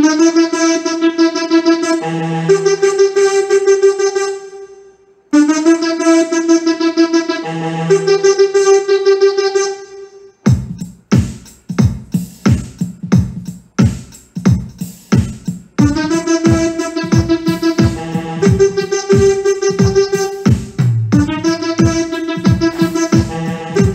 Thank you.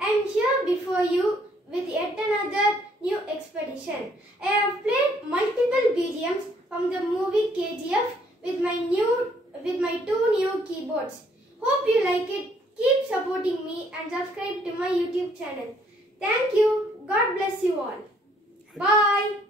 Am here before you with yet another new expedition. I have played multiple BGMs from the movie KGF with my new with my two new keyboards. Hope you like it. Keep supporting me and subscribe to my YouTube channel. Thank you. God bless you all. Bye.